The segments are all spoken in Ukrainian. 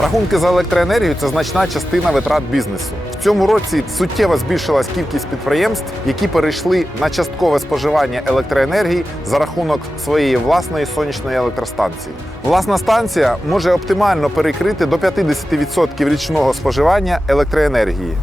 Рахунки за електроенергію це значна частина витрат бізнесу. В цьому році суттєво збільшилась кількість підприємств, які перейшли на часткове споживання електроенергії за рахунок своєї власної сонячної електростанції. Власна станція може оптимально перекрити до 50% річного споживання електроенергії.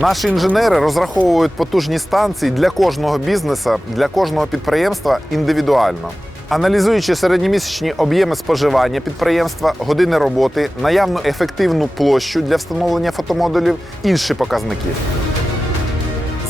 Наші інженери розраховують потужні станції для кожного бізнесу, для кожного підприємства індивідуально. Аналізуючи середньомісячні об'єми споживання підприємства, години роботи, наявну ефективну площу для встановлення фотомодулів, інші показники.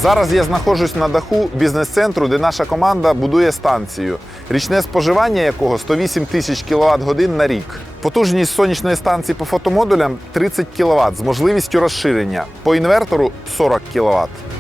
Зараз я знаходжусь на даху бізнес-центру, де наша команда будує станцію, річне споживання якого 108 тисяч кВт годин на рік. Потужність сонячної станції по фотомодулям 30 кВт з можливістю розширення, по інвертору 40 кВт.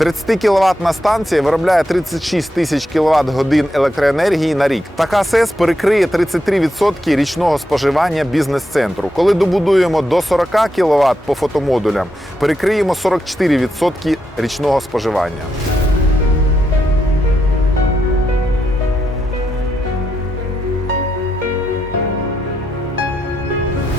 30 кВт станція виробляє 36 тисяч кВт годин електроенергії на рік. Така СЕС перекриє 33% річного споживання бізнес-центру. Коли добудуємо до 40 кВт по фотомодулям, перекриємо 44% річного споживання.